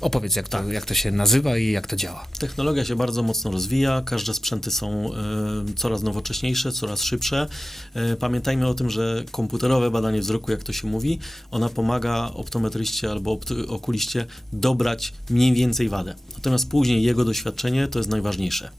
Opowiedz, jak to, Tak. jak to się nazywa i jak to działa. Technologia się bardzo mocno rozwija, każde sprzęty są e, coraz nowocześniejsze, coraz szybsze. E, pamiętajmy o tym, że komputerowe badanie wzroku, jak to się mówi, ona pomaga optometryście albo okuliście dobrać mniej więcej wadę. Natomiast później jego doświadczenie to jest najważniejsze.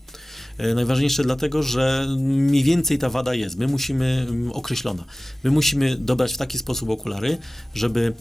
E, Najważniejsze dlatego, że mniej więcej ta wada jest. My musimy określona. My musimy dobrać w taki sposób okulary, żeby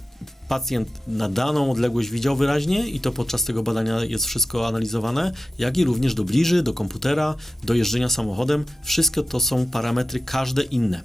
pacjent na daną odległość widział wyraźnie i to podczas tego badania jest wszystko analizowane, jak i również do bliży, do komputera, do jeżdżenia samochodem. Wszystko to są parametry, każde inne.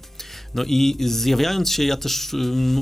No i zjawiając się, ja też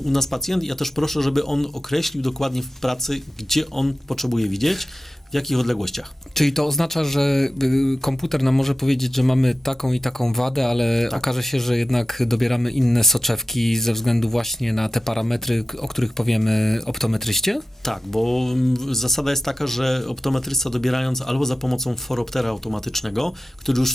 u nas pacjent, ja też proszę, żeby on określił dokładnie w pracy, gdzie on potrzebuje widzieć, w jakich odległościach. Czyli to oznacza, że y, komputer nam może powiedzieć, że mamy taką i taką wadę, ale Tak. okaże się, że jednak dobieramy inne soczewki ze względu właśnie na te parametry, o których powiemy optometryście? Tak, bo mm, zasada jest taka, że optometrysta dobierając albo za pomocą foroptera automatycznego, który już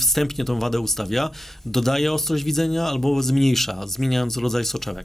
wstępnie tą wadę ustawia, dodaje ostrość widzenia albo zmniejsza, zmieniając rodzaj soczewek.